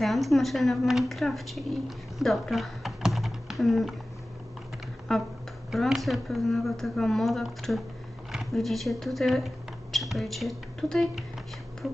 latająca maszyna w Minecrafcie i dobra. A pobrałam pewnego tego moda, który widzicie tutaj. Czekajcie, tutaj się po,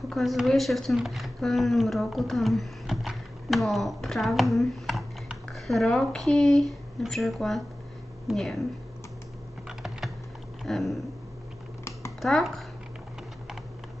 pokazuje się w tym dolnym rogu tam no prawym kroki na przykład nie wiem em, tak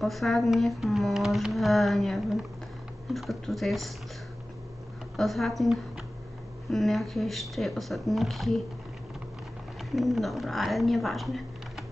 osadnik może nie wiem. Na przykład tutaj jest osadnik mm, jakieś tutaj osadniki dobra, ale nieważne.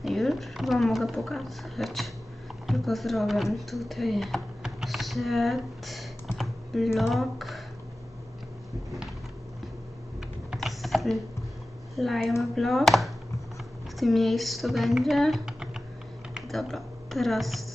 Już wam mogę pokazać. Tylko zrobię tutaj set blok. Slime block. W tym miejscu będzie. Dobra teraz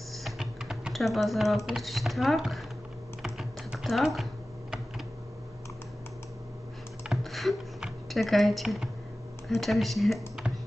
trzeba zrobić tak. Tak tak. Czekajcie. Się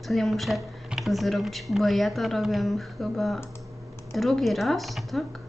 to nie muszę to zrobić bo ja to robię chyba drugi raz tak?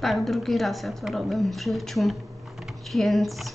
Tak, drugi raz ja to robię w życiu, więc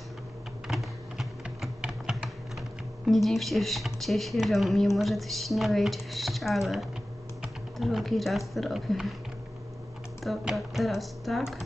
nie dziwcie się, że mi może coś nie wyjść, ale drugi raz to robię. Dobra, teraz tak.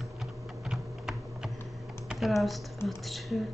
Teraz dwa, trzy.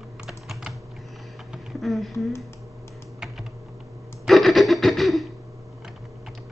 Mhm.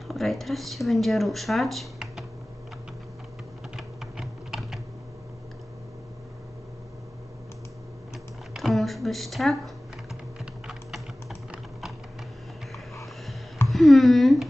Dobra, i teraz się będzie ruszać. To musi być tak. Hmm.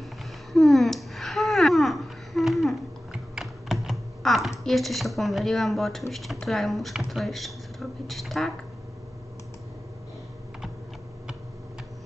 Hmm. Ha. Hmm. A, jeszcze się pomyliłam, bo oczywiście tutaj muszę to jeszcze zrobić tak.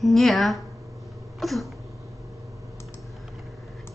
Nie. O co?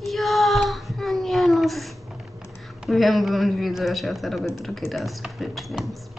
Ja, no nie no. Wiem, bym widzę, że ja to robię drugi raz w więc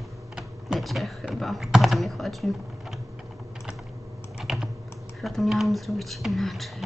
wiecie chyba o co mi chodzi. Że to miałam zrobić inaczej.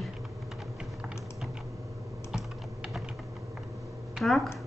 Tak?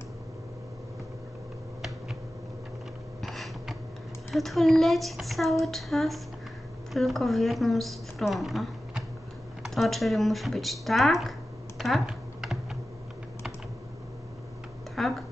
To leci cały czas tylko w jedną stronę. To czyli musi być tak, tak, tak,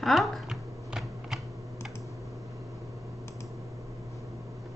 tak.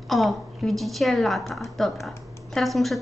O, widzicie lata. Dobra. Teraz muszę.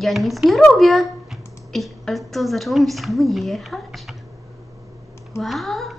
Ja nic nie robię. Ej, ale to zaczęło mi samo jechać? Wow.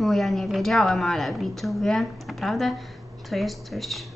No ja nie wiedziałem, ale widzowie, naprawdę to jest coś.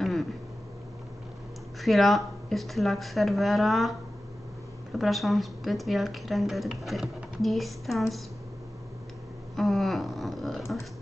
Um, chwila, jest lag serwera. Przepraszam, zbyt wielki render di- distance. O,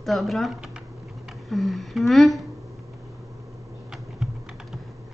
dobra. Mhm.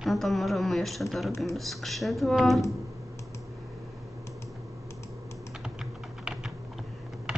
No to może mu jeszcze dorobimy skrzydło.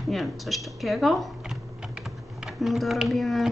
Nie wiem, coś takiego. Dorobimy.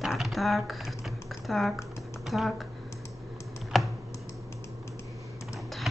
Tak, tak, tak, tak, tak, tak.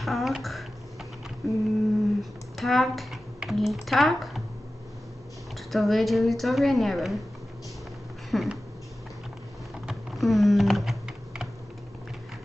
Tak. Mm, tak i tak. Czy to wyjdzie widzowie? Nie wiem. Hmm. Mm.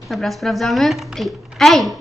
Dobra, sprawdzamy. Ej, ej!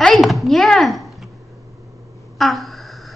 Ej, nie!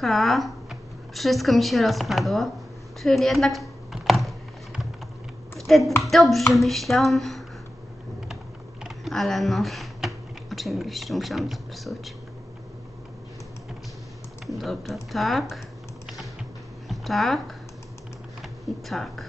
Aha. Wszystko mi się rozpadło. Czyli jednak wtedy dobrze myślałam. Ale no, oczywiście musiałam zepsuć. Dobra, tak. Tak. I tak.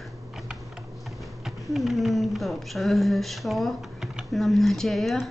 Mm, Dobrze, wyszło. Mam nadzieję.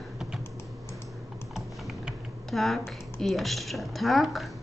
Tak. I jeszcze tak.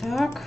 Tak.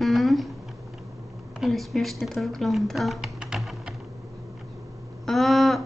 Mhm. Ale śmiesznie to wygląda. A...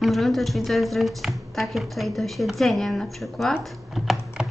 Możemy też widzę zrobić takie tutaj do siedzenia na przykład.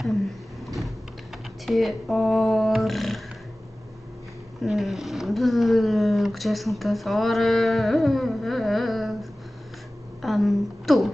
Em, Ty or... Nie wiem, bzz, Gdzie są te tory? Em, tu.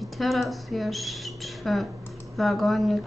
I teraz jeszcze wagonik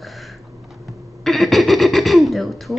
był tu.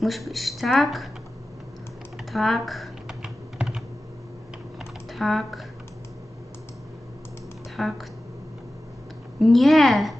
Musi być tak, tak, tak, tak. Nie!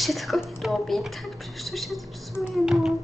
Tak się tego nie robi. Tak, przecież to się zepsuje, no.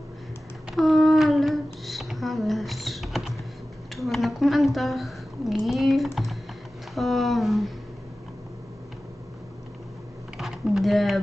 Ależ, ależ. Trzeba na komendach give to the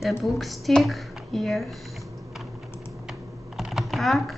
the bookstick jest tak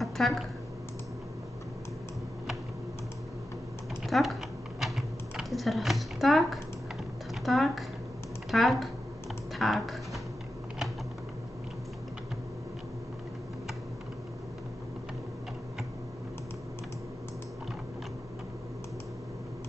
a tak i teraz tak to tak tak tak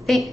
Ty.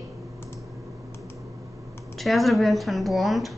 Czy ja zrobiłem ten błąd?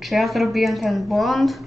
Czy ja zrobiłem ten błąd?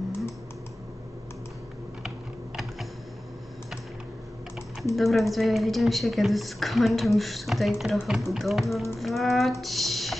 Dobra, widzowie, widzimy się, kiedy skończę już tutaj trochę budować.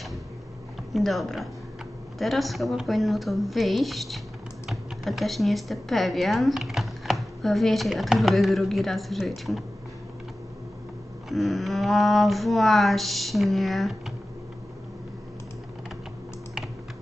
Dobra. Teraz chyba powinno to wyjść, też nie jestem pewien. Bo wiecie, ja to robię drugi raz w życiu. No właśnie.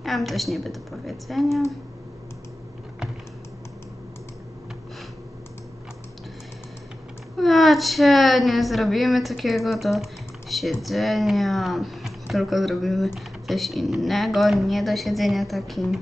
Ja mam coś niby do powiedzenia. Macie, nie zrobimy takiego do siedzenia, tylko zrobimy coś innego, nie do siedzenia takim.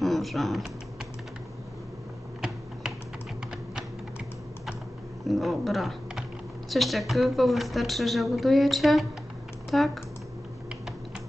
Może. Dobra. Coś takiego wystarczy, że budujecie. Tak.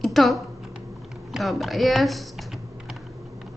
I to. Dobra, jest.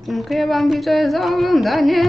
Dziękuję Wam widzowie za oglądanie.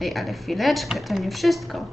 Ej, ale chwileczkę, to nie wszystko.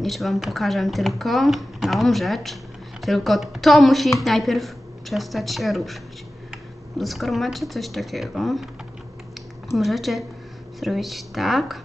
Jeszcze Wam pokażę tylko małą rzecz. Tylko to musi najpierw przestać się ruszać. Bo skoro macie coś takiego, możecie zrobić tak,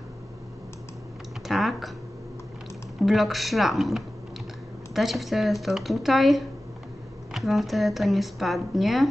tak, blok szlamu. Dacie wtedy to tutaj, wam wtedy to nie spadnie.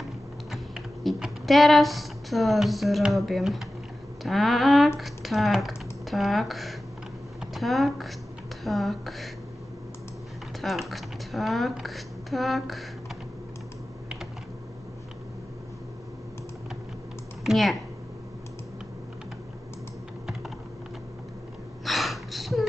I teraz to zrobię tak, tak, tak, tak, tak, tak, tak, tak. Nie.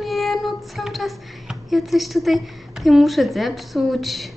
Nie, no cały czas ja coś tutaj, tutaj muszę zepsuć.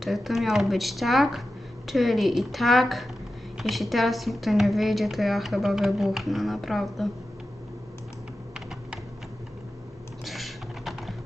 Czy to miało być tak? Czyli i tak. Jeśli teraz mi to nie wyjdzie, to ja chyba wybuchnę, naprawdę.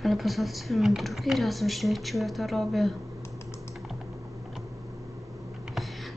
Ale poza tym drugi raz w życiu ja to robię.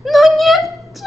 No nie! Co?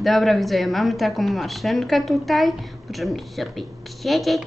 Dobra, widzę, mamy taką maszynkę tutaj. Możemy sobie siedzieć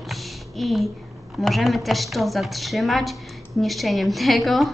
i możemy też to zatrzymać niszczeniem tego.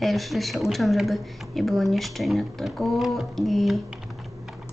Ja już się uczę, żeby nie było niszczenia tego i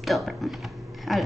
dobra, ale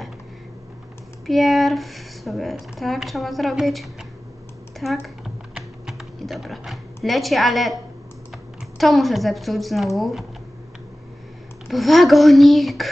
wpierw sobie tak trzeba zrobić, tak i dobra. Leci, ale to muszę zepsuć znowu. Bo wagonik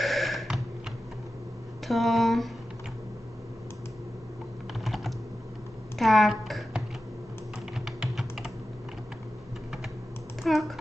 to tak. Tak.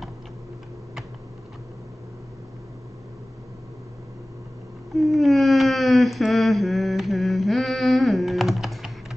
Mm, hmm, hmm, hmm, hmm.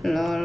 Lo.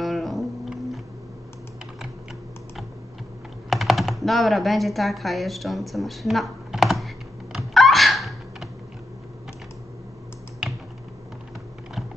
Dobra, będzie taka jeżdżąca maszyna.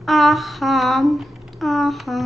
Aha, aha.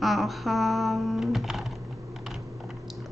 Aha.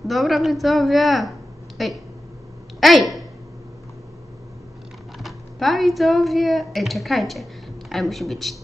Dobra, widzowie. Ej. Ej! Pa, widzowie. Ej, czekajcie. Ale musi być...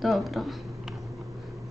Dobra.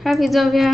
Pa, widzowie.